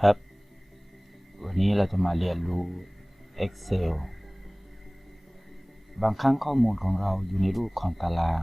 ครับ วันนี้เราจะมาเรียนรู้ Excel บางครั้งข้อมูลของเราอยู่ในรูปของตาราง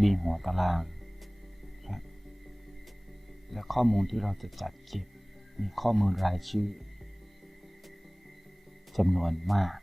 มีหัวตารางครับและข้อมูลที่เราจะจัดเก็บ มีข้อมูลรายชื่อจำนวนมาก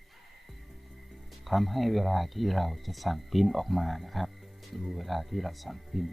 ทำให้เวลาที่เราจะสั่งปริ้นออกมานะครับ ดูเวลาที่เราสั่งปริ้น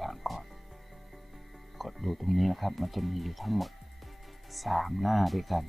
อย่างก่อน กดดูตรงนี้นะครับ มันจะมีอยู่ทั้งหมด 3 หน้าด้วยกัน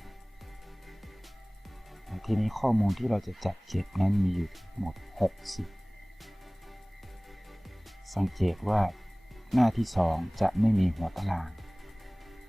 ทีนี้ข้อมูลที่เราจะจัดเก็บนั้นมีอยู่ทั้งหมด 60 สังเกตว่าหน้าที่ 2 จะไม่มีหัวตาราง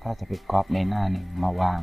ถ้าจะไปก๊อปในหน้าหนึ่งมาวาง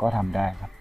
ก็ทำได้ครับ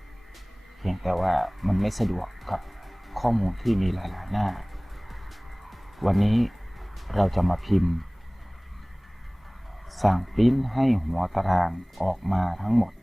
เพียงแต่ว่ามันไม่สะดวกกับข้อมูลที่มีหลาย ๆ หน้า วันนี้เราจะมาพิมพ์ สั่งปริ้นให้หัวตารางออกมาทั้งหมด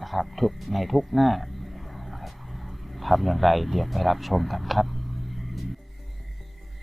นะครับทุกในทุกหน้าทำอย่างไรเดี๋ยวไปรับชมกันครับ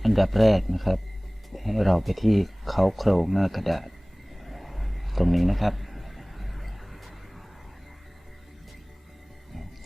อันดับแรกนะครับ ให้เราไปที่เขาโครงหน้ากระดาษ ตรงนี้นะครับ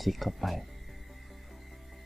คลิกเข้าไป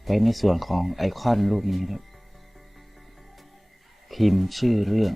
ไปในส่วนของไอคอนรูปนี้ครับพิมพ์ชื่อเรื่อง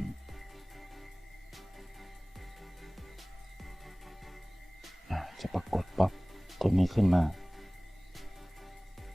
ปรากฏป๊อปตัวนี้ขึ้นมา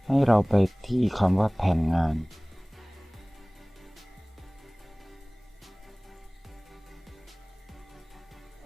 ให้เราไปที่คำว่าแผนงาน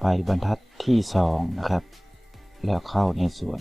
ไปบรรทัดที่สองนะครับ แล้วเข้าในส่วน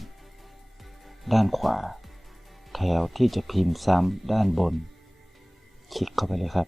ด้านขวา แถวที่จะพิมพ์ซ้ำด้านบน คลิกเข้าไปเลยครับ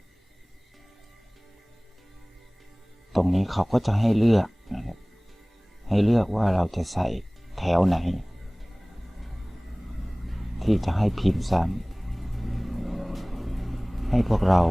ตรงนี้เขาก็จะให้เลือกนะครับให้เลือกว่าเราจะใส่ แถวไหน ที่จะให้พิมพ์ซ้ำให้พวกเรา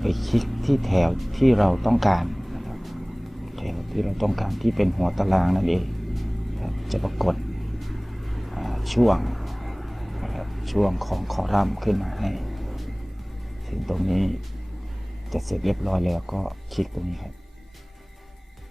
ไปคลิกที่แถวที่เราต้องการแถวที่เราต้องการที่เป็นหัวตารางนั่นเองจะปรากฏช่วงช่วงของคอลัมน์ขึ้นมาให้ถึงตรงนี้จะเสร็จเรียบร้อยแล้วก็คลิกตรงนี้ครับ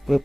ปึ๊บ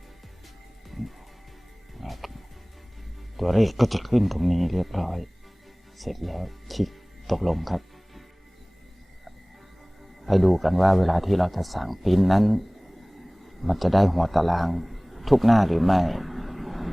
ตัวเลขก็จะขึ้นตรงนี้เรียบร้อย เสร็จแล้วคลิกตกลงครับ ไปดูกันว่าเวลาที่เราจะสั่งปริ้นนั้น มันจะได้หัวตารางทุกหน้าหรือไม่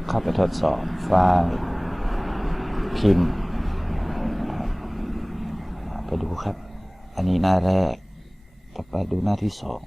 เข้าไปทดสอบไฟล์พิมพ์ ไปดูครับ อันนี้หน้าแรก ต่อไปดูหน้าที่สอง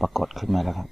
ปรากฏขึ้นมาแล้วครับ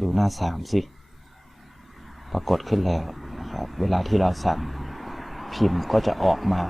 ดูหน้าสามสิ รากฏขึ้นแล้วนะครับ เวลาที่เราสั่งพิมพ์ก็จะออกมา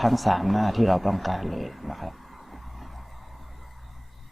ทั้งสามหน้าที่เราต้องการเลยนะครับ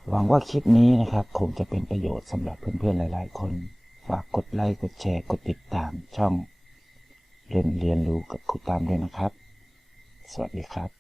หวังว่าคลิปนี้นะครับคงจะเป็นประโยชน์สำหรับเพื่อนๆหลาย ๆ คน ฝากกดไลค์กดแชร์กดติดตามช่องเรียนเรียนรู้กับครูตามด้วยนะครับ สวัสดีครับ